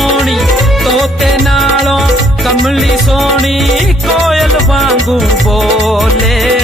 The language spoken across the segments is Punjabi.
ਸੋਹਣੀ, ਤੋਤੇ ਨਾਲੋਂ ਕਮਲੀ ਸੋਹਣੀ, ਕੋਇਲ ਵਾਂਗੂ ਬੋਲੇ।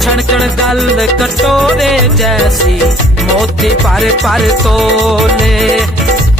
ਛਣਕਣ ਗੱਲ ਕਟੋਰੇ ਜੈਸੀ, ਮੋਤੀ ਪਰ ਪਰ ਤੋਲੇ।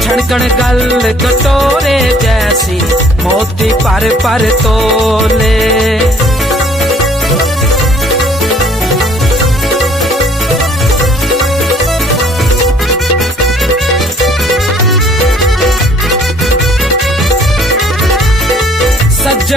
ਛਣਕਣ ਗੱਲ ਕਟੋਰੇ ਜੈਸੀ, ਮੋਤੀ ਪਰ ਪਰ ਤੋਲੇ।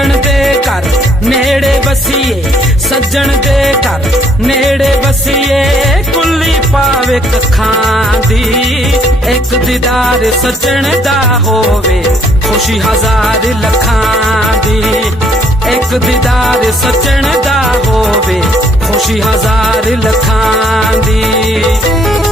ਸੱਜਣ ਦੇ ਘਰ ਨੇੜੇ ਵਸੀਏ, ਸੱਜਣ ਦੇ ਘਰ ਨੇੜੇ ਵਸੀਏ, ਕੁੱਲੀ ਪਾਵੇ ਕੱਖਾਂ ਦੀ, ਇੱਕ ਦੀਦਾਰ ਸੱਜਣ ਦਾ ਹੋਵੇ, ਖੁਸ਼ੀ ਹਜ਼ਾਰ ਲੱਖਾਂ ਦੀ। ਇੱਕ ਦੀਦਾਰ ਸੱਜਣ ਦਾ ਹੋਵੇ, ਖੁਸ਼ੀ ਹਜ਼ਾਰ ਲੱਖਾਂ ਦੀ।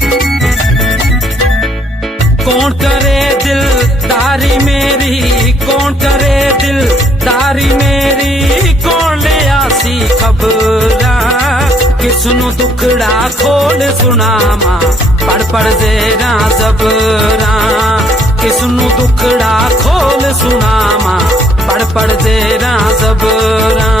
ਤਾਰੀ ਮੇਰੀ ਕੋਣ ਲਿਆ ਸੀ ਖਬਰਾਂ। ਕਿਸ ਨੂੰ ਦੁਖੜਾ ਖੋਲ ਸੁਣਾਵਾ? ਪੜ ਪੜ ਜ਼ੇਰਾ ਜ਼ਬਰਾਂ। ਕਿਸ ਨੂੰ ਦੁਖੜਾ ਖੋਲ ਸੁਣਾਵਾ? ਪੜ ਪੜ ਜ਼ੇਰਾ ਜ਼ਬਰਾਂ।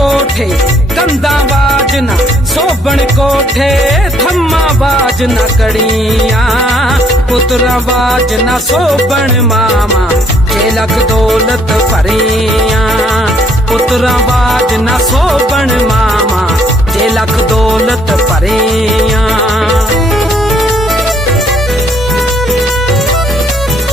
ਕੋਠੇ, ਕੰਦਾ ਵਾਜਨਾ ਸੋਬਣ ਕੋਠੇ, ਥੰਮਾ ਬਾਜ਼ ਨਾ ਕੜੀਆਂ। ਪੁੱਤਰਾ ਵਾਜਨਾ ਸੋਬਣ ਮਾਮਾ ਛੇ ਲੱਖ ਦੌਲਤ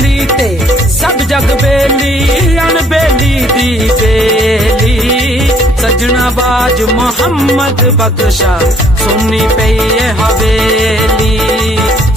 ਬੇਲੀ ਤੇ, ਸਭ ਜਗ ਬੇਲੀ ਅਣਬੇਲੀ ਦੀ ਬੇਲੀ। ਸਜਣਾ ਬਾਜ ਮੁਹੰਮਦ ਬਖਸ਼ਾ ਸੁਣੀ ਪਈ ਹੈ ਹਵੇਲੀ।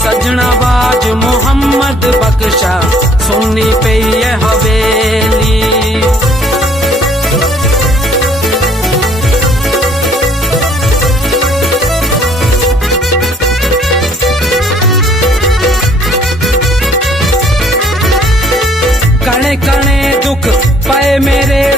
ਸਜਣਾ ਬਾਜ ਮੁਹੰਮਦ ਬਖਸ਼ਾ ਸੁਣੀ ਪਈ ਹੈ ਹਵੇਲੀ।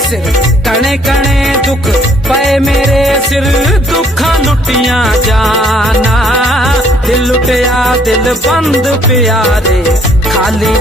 ਸਿਰ ਕਣੇ ਕਣੇ ਦੁੱਖ ਪਏ ਮੇਰੇ ਸਿਰ, ਦੁੱਖਾਂ ਲੁੱਟੀਆਂ ਜਾਣਾ। ਦਿਲ ਲੁੱਟਿਆ, ਦਿਲ ਬੰਦ ਪਿਆਰੇ ਖਾਲੀ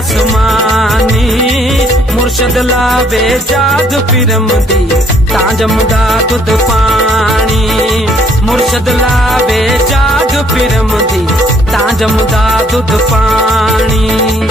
ਅਸਮਾਨੀ ਮੁਰਸ਼ਦ ਲਾਵੇ ਜਾਗ ਫਿਰਮ ਦੀ ਤਾਂ ਜਮਦਾ ਦੁੱਧ ਪਾਣੀ। ਮੁਰਸ਼ਦ ਲਾਵੇ ਜਾਗ ਫਿਰਮ ਦੀ ਤਾਂ ਜਮਦਾ ਦੁੱਧ ਪਾਣੀ।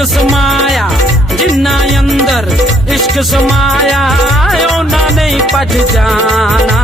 इश्क समाया, जिन्ना अंदर इश्क समाया उन्हें नहीं भज जाना।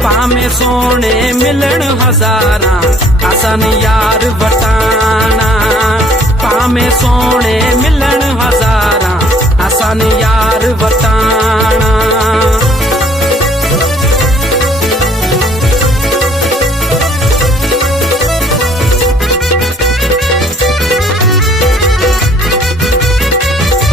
पामे सोने मिलन हजारा हसन यार वटाना। पामे सोने मिलन हजारा।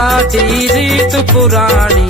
ਸਾਡੀ ਰੀਤ ਪੁਰਾਣੀ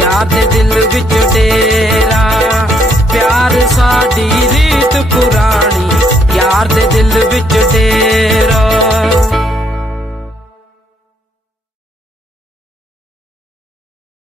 ਯਾਰ ਦੇ ਦਿਲ ਵਿੱਚ ਡੇਰਾ। ਪਿਆਰ